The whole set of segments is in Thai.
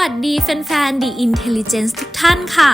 วัสดีแฟนๆ The Intelligence ทุกท่านค่ะ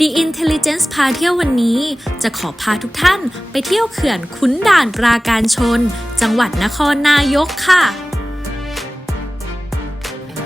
The Intelligence พาเที่ยววันนี้ จะขอพาทุกท่านไปเที่ยวเขื่อนขุนด่านปราการชน จังหวัดนครนายกค่ะ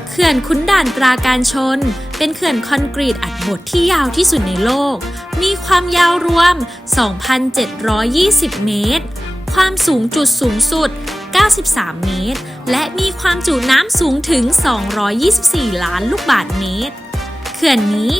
เขื่อนขุนด่านปราการชน เป็นเขื่อนคอนกรีตอัดบดที่ยาวที่สุดในโลก มีความยาวรวม 2,720 เมตร ความสูงจุดสูงสุด 93 เมตร และมีความจุน้ำสูงถึง 224 ล้านลูกบาศก์เมตร เขื่อนนี้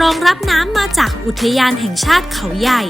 รองรับน้ำมาจากอุทยานแห่งชาติเขาใหญ่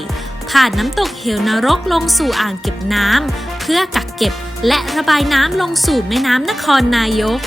ผ่านน้ำตกเหวนรกลงสู่อ่างเก็บน้ำเพื่อกักเก็บและระบายน้ำลงสู่แม่น้ำนครนายก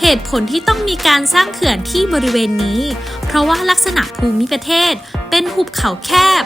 เหตุผลที่ต้องมีการสร้างเขื่อนที่บริเวณนี้ เพราะว่าลักษณะภูมิประเทศเป็นหุบเขาแคบ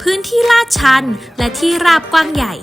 พื้นที่ลาดชันและที่ราบกว้างใหญ่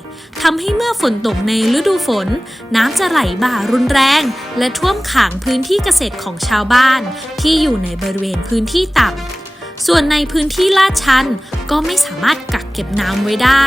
ทำให้เมื่อฝนตกในฤดูฝน น้ำจะไหลบ่ารุนแรง และท่วมขังพื้นที่เกษตรของชาวบ้าน ที่อยู่ในบริเวณพื้นที่ต่ำส่วนในพื้นที่ลาดชันก็ไม่สามารถกักเก็บน้ำไว้ได้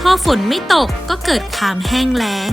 พอฝนไม่ตกก็เกิดความแห้งแล้ง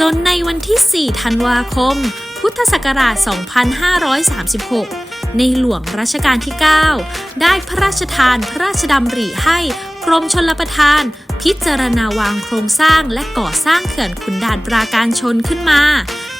จนในวันที่ 4 ธันวาคม พุทธศักราช 2536 ในหลวงรัชกาลที่ 9 ได้พระราชทานพระราชดำริให้กรมชลประทาน พิจารณาวางโครงสร้างและก่อสร้างเขื่อนขุนด่านปราการชนขึ้นมา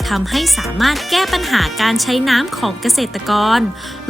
ทำให้สามารถแก้ปัญหาการใช้น้ำของเกษตรกร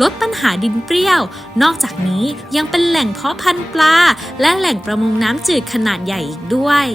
ลดปัญหาดินเปรี้ยว นอกจากนี้ยังเป็นแหล่งเพาะพันธุ์ปลา และแหล่งประมงน้ำจืดขนาดใหญ่อีกด้วย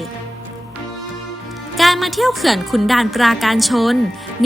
การมาเที่ยวเขื่อนขุนด่านปราการชน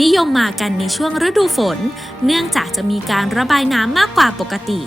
นิยมมากันในช่วงฤดูฝน เนื่องจากจะมีการระบายน้ำมากกว่าปกติ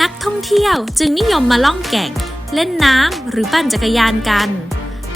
นักท่องเที่ยวจึงนิยมมาล่องแก่ง เล่นน้ำหรือปั่นจักรยานกัน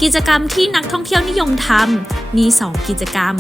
กิจกรรมที่นักท่องเที่ยวนิยมทำมี 2 กิจกรรม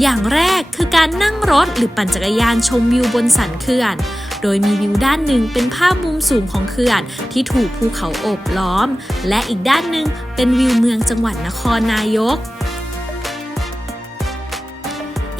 อย่างแรกคือการนั่งรถหรือปั่นจักรยานชมวิวบนสันเขื่อน โดยมีวิวด้านหนึ่งเป็นภาพมุมสูงของเขื่อนที่ถูกภูเขาโอบล้อม และอีกด้านหนึ่งเป็นวิวเมืองจังหวัดนครนายก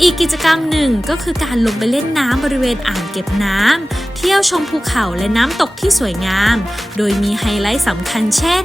อีกกิจกรรมหนึ่งก็คือการลงไปเล่นน้ำบริเวณอ่างเก็บน้ำ เที่ยวชมภูเขาและน้ำตกที่สวยงาม โดยมีไฮไลท์สำคัญเช่น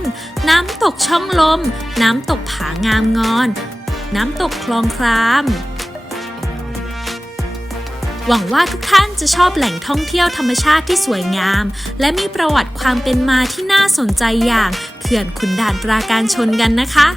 น้ำตกช่องลม น้ำตกผางามงอน น้ำตกคลองครามหวังว่าทุกท่านจะชอบแหล่งท่องเที่ยวธรรมชาติที่สวยงาม และมีประวัติความเป็นมาที่น่าสนใจอย่าง เขื่อนขุนด่านปราการชนกันนะคะ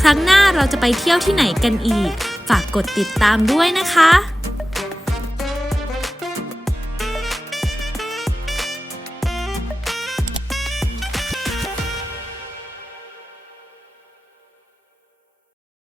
ครั้งหน้าเราจะไปเที่ยวที่ไหนกันอีก ฝากกดติดตามด้วยนะคะ